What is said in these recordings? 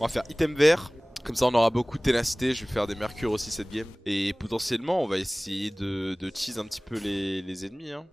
On va faire item vert. Comme ça on aura beaucoup de ténacité, je vais faire des mercures aussi cette game. Et potentiellement on va essayer de, de tease un petit peu les, les ennemis. Hein.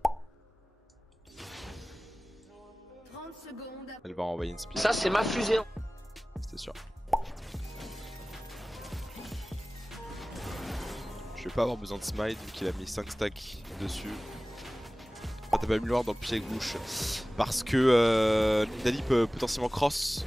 Elle va envoyer une speed. Ça c'est ma fusée. C'était sûr. Je vais pas avoir besoin de smite vu qu'il a mis 5 stacks dessus. T'as pas mis le voir dans le pied gauche. Parce que euh, Nidali peut potentiellement cross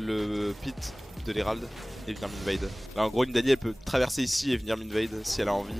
le pit de l'Herald et venir m'invade. Là en gros Nidali elle peut traverser ici et venir m'invade si elle a envie.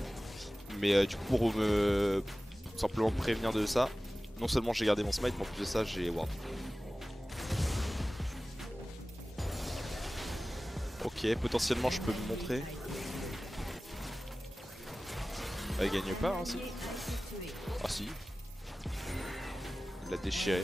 Mais euh, du coup pour me simplement prévenir de ça, non seulement j'ai gardé mon smite mais en plus de ça j'ai ward. Ok, potentiellement je peux me montrer. Elle gagne pas, hein, Ah si. L'a déchiré.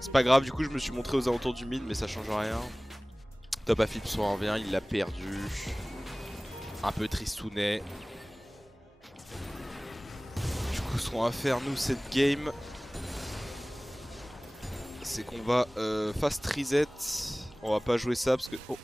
C'est pas grave, du coup je me suis montré aux alentours du mid, mais ça change rien. Top Afib soit en vient, il l'a perdu. Un peu tristounet. Du coup, ce qu'on va faire nous cette game, c'est qu'on va euh, fast. On va pas jouer ça parce que. Oh.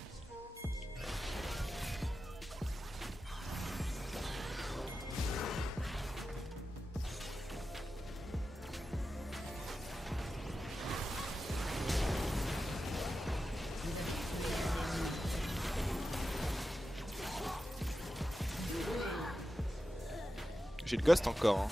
J'ai le ghost encore. Hein.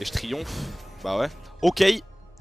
Et je triomphe. Bah ouais. Ok,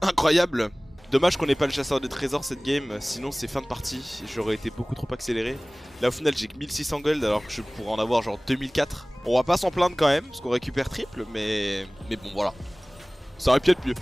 incroyable. Dommage qu'on ait pas le chasseur de trésors cette game, sinon c'est fin de partie, j'aurais été beaucoup trop accéléré. Là au final j'ai que 1600 gold alors que je pourrais en avoir genre 2004. On va pas s'en plaindre quand même, parce qu'on récupère triple, mais... mais bon voilà. Ça aurait pu être mieux.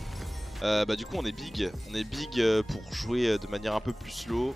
Euh, bah du coup on est big, on est big euh, pour jouer euh, de manière un peu plus slow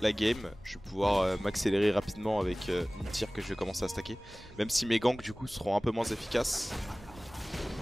la game. Je vais pouvoir m'accélérer rapidement avec une tir que je vais commencer à stacker. Même si mes ganks du coup seront un peu moins efficaces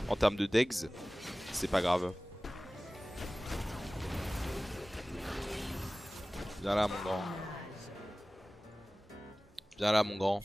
en termes de degs, c'est pas grave. Viens là mon grand. Viens là mon grand.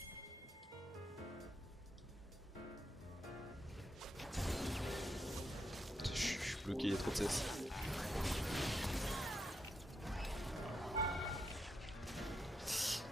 Bloqué, il y a trop de cesse.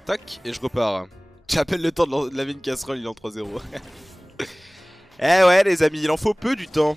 Tac, et je repars. J'appelle le temps de laver une casserole, il est en 3-0. eh ouais les amis, il en faut peu du temps.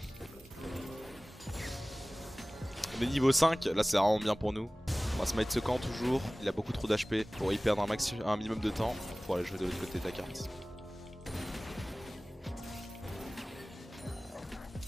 On est niveau 5, là c'est vraiment bien pour nous. On va smite ce camp toujours, il a beaucoup trop d'HP pour y perdre un, un minimum de temps pour aller jouer de l'autre côté de la carte.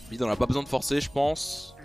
Mid on a pas besoin de forcer je pense.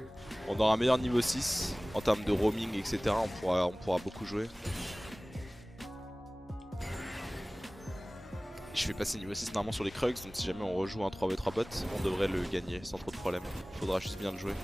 On aura un meilleur niveau 6 en termes de roaming etc. On pourra, on pourra beaucoup jouer. Je vais passer niveau 6 normalement sur les Krugs, donc si jamais on rejoue un 3v3 bot, on devrait le gagner sans trop de problème. Faudra juste bien le jouer.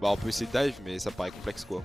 Bah on peut essayer de dive mais ça paraît complexe quoi.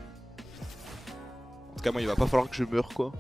En tout cas moi il va pas falloir que je meure quoi.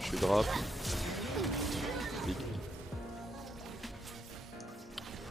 Je suis drop.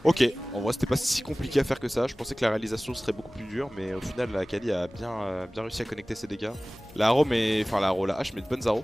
Ok, en vrai c'était pas si compliqué à faire que ça, je pensais que la réalisation serait beaucoup plus dure mais au final la Kali a bien, euh, bien réussi à connecter ses dégâts. La Haro met, enfin la Haro, la H met de bonnes arrows.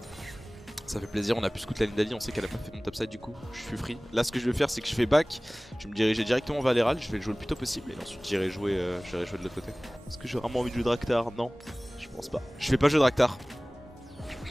Ça fait plaisir, on a pu scout la Nidali, on sait qu'elle a pas fait mon topside du coup, je suis free. Là ce que je vais faire c'est que je fais back, je vais me diriger directement vers l'Herald, je vais le jouer le plus tôt possible et ensuite j'irai jouer, euh, jouer de l'autre côté. Est-ce que j'ai vraiment envie de jouer Draktar? Non, je pense pas. Je vais pas jouer Draktar.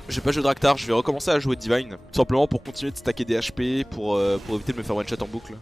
Je vais pas jouer Draktar, je vais recommencer à jouer Divine, simplement pour continuer de stacker des HP, pour, euh, pour éviter de me faire one shot en boucle.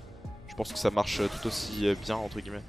Je pense que ça marche tout aussi bien entre guillemets.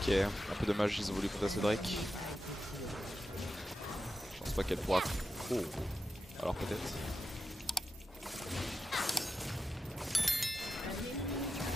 Ok, un peu dommage, ils ont voulu contester Drake. Je pense pas qu'elle pourra. Oh, alors peut-être.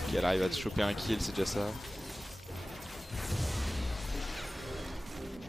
Ok, elle arrive à te choper un kill, c'est déjà ça.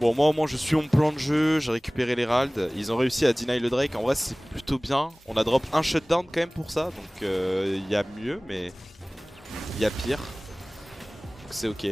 Bon, moi au moins je suis mon plan de jeu, j'ai récupéré l'Herald. Ils ont réussi à deny le Drake. En vrai, c'est plutôt bien. On a drop un shutdown quand même pour ça, donc il euh, y a mieux, mais il y a pire. C'est ok.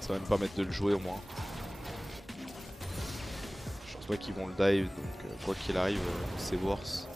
Ça va me permettre de le jouer au moins. Je pense pas qu'ils vont le dive, donc euh, quoi qu'il arrive, euh, c'est worse.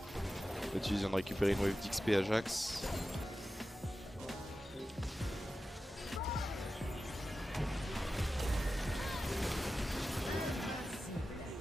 Tu viens de récupérer une wave d'XP Ajax.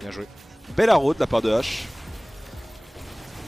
Bien joué. Arrow de la part de H.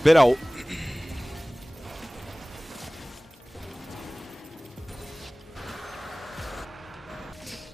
Bel arrow.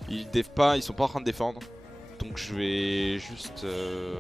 Ils ils sont pas en train de défendre. Donc je vais juste euh,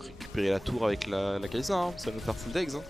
récupérer la tour avec la, la hein. ça va nous faire full degs. Hein.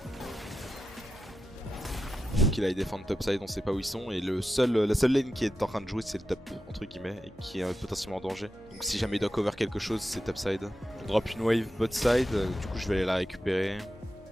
Donc là ils défendent topside, on sait pas où ils sont. Et le seul, la seule lane qui est en train de jouer c'est le top, entre guillemets, et qui est potentiellement en danger. Donc si jamais il doit cover quelque chose c'est topside. Je drop une wave bot side, du coup je vais aller la récupérer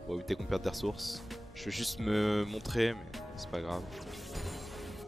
pour éviter qu'on perde des ressources. Je vais juste me montrer mais c'est pas grave.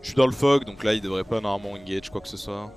Je suis dans le fog, donc là il devrait pas normalement engage quoi que ce soit.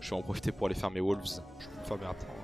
Je vais en profiter pour aller faire mes wolves. Je peux faire mes ratons.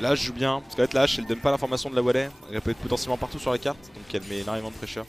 Là je joue bien, parce qu'en fait la hache elle donne pas l'information de la wallet, elle peut être potentiellement partout sur la carte, donc elle met énormément de pressure.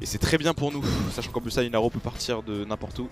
Et c'est très bien pour nous, sachant qu'en plus ça Inaro peut partir de n'importe où.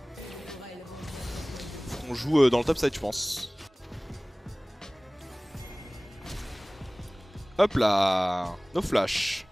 Faut qu'on joue euh, dans le top side je pense. Hop là No flash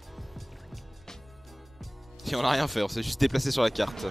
Et on a rien fait, on s'est juste déplacé sur la carte.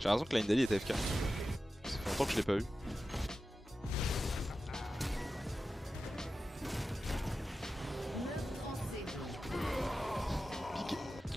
J'ai raison que la Indali est AFK. Ça fait longtemps que je l'ai pas vu.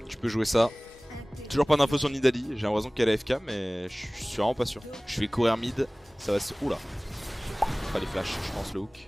Tu peux jouer ça. Toujours pas d'infos sur Nidali, j'ai l'impression qu'elle est AFK mais je suis vraiment pas sûr. Je vais courir mid, ça va se... Oula Pas les flashs, je pense le hook.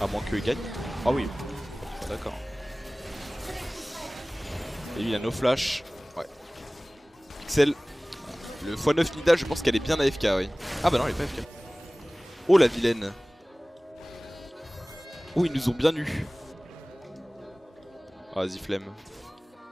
À moins qu'il gagne. Ah oui, d'accord. Et lui il a no flash. Ouais. Pixel. Le x9 Nida je pense qu'elle est bien AFK oui. Ah bah non elle est pas AFK. Oh la vilaine. Oh ils nous ont bien eu. Ah, Vas-y flemme.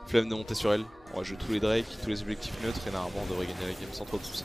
Flemme de monter sur elle. On va jouer tous les Drake, tous les objectifs neutres et normalement on devrait gagner la game sans trop de soucis.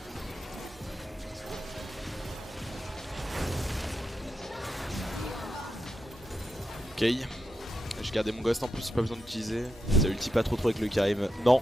Ok. J'ai gardé mon ghost en plus, j'ai pas besoin d'utiliser. Ça ulti pas trop trop avec le Karim. Non.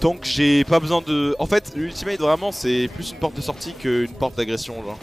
Donc j'ai pas besoin de... En fait, l'ultimate vraiment c'est plus une porte de sortie qu'une porte d'agression genre.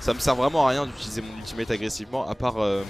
Ça me sert vraiment à rien d'utiliser mon ultimate agressivement à part euh,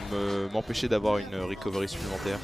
m'empêcher d'avoir une recovery supplémentaire.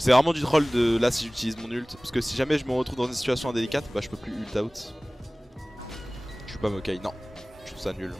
C'est vraiment du troll de là si j'utilise mon ult. Parce que si jamais je me retrouve dans une situation indélicate, bah je peux plus ult out. Je suis pas moqué, non. Je trouve ça nul.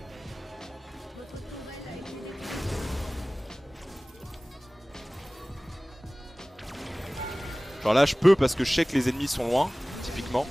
Genre là je peux parce que je sais que les ennemis sont loin, typiquement.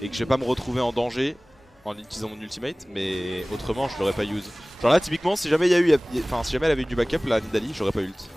Et que je vais pas me retrouver en danger en utilisant mon ultimate. Mais autrement je l'aurais pas use. Genre là typiquement si jamais il y a eu, enfin si jamais elle avait eu du backup la Nidali, j'aurais pas ult.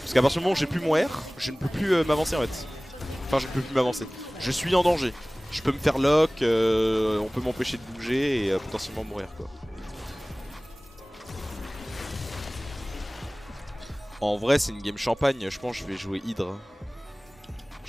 Parce qu'à partir du moment où j'ai plus mon R, je ne peux plus euh, m'avancer en fait. Enfin, je ne peux plus m'avancer. Je suis en danger. Je peux me faire lock, euh, on peut m'empêcher de bouger et euh, potentiellement mourir quoi. En vrai, c'est une game champagne. Je pense que je vais jouer Hydre.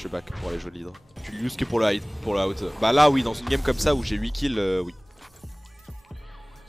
Je back pour aller jouer l'Hydre. Tu l'uses que pour la, pour la out. Bah là, oui, dans une game comme ça où j'ai 8 kills, oui.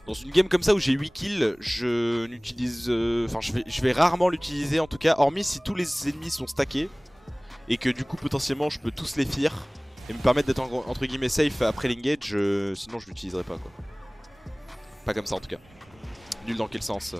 Dans une game comme ça où j'ai 8 kills, je n'utilise... Euh, enfin, je, vais, je vais rarement l'utiliser en tout cas, hormis si tous les ennemis sont stackés. Et que du coup, potentiellement, je peux tous les fear. Et me permettre d'être entre guillemets safe après l'engage, sinon je l'utiliserai pas quoi. Pas comme ça en tout cas. Nul dans quel sens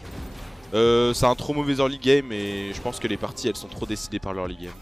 euh, C'est un trop mauvais early game et je pense que les parties elles sont trop décidées par l'early game.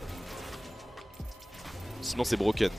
Sinon c'est broken.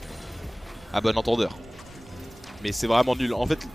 À bon entendeur. Mais c'est vraiment nul. En fait,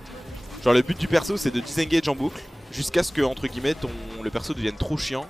Genre le but du perso c'est de disengage en boucle jusqu'à ce que entre guillemets le perso devienne trop chiant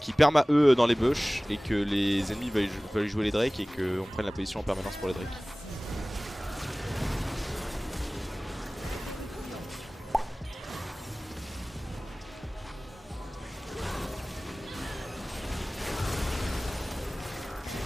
qui perma eux dans les bush et que les ennemis veuillent, jouer les Drake et qu'on prenne la position en permanence pour les Drake.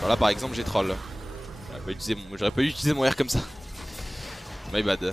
Voilà par exemple j'ai troll. J'aurais pas, utilisé mon R comme ça. My bad.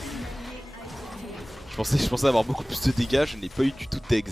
Je pensais, je pensais avoir beaucoup plus de dégâts, je n'ai pas eu du tout d'ex.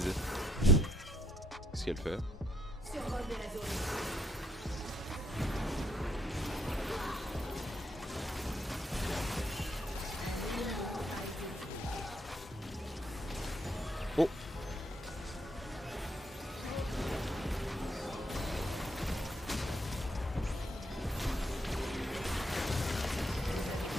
Qu'est-ce qu'elle fait?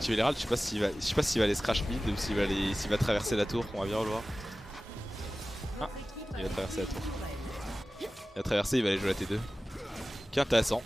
J'ai l'Herald, je sais pas s'il va, je pas va aller scratch mid ou s'il va va traverser la tour. On va bien le voir. Ah, il va traverser la tour. Il va traverser, il va aller jouer la T2. Ok, intéressant.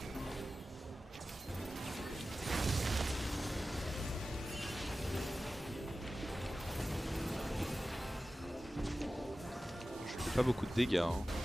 Je fais pas beaucoup de dégâts. Hein.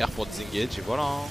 R pour disengage et voilà. hein.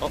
Oh.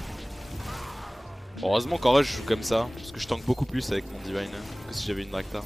Heureusement qu'en vrai je joue comme ça, parce que je tank beaucoup plus avec mon divine que si j'avais une Draktar.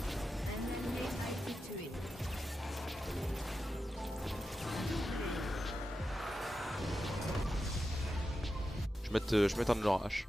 Je vais mettre, euh, je un genre H.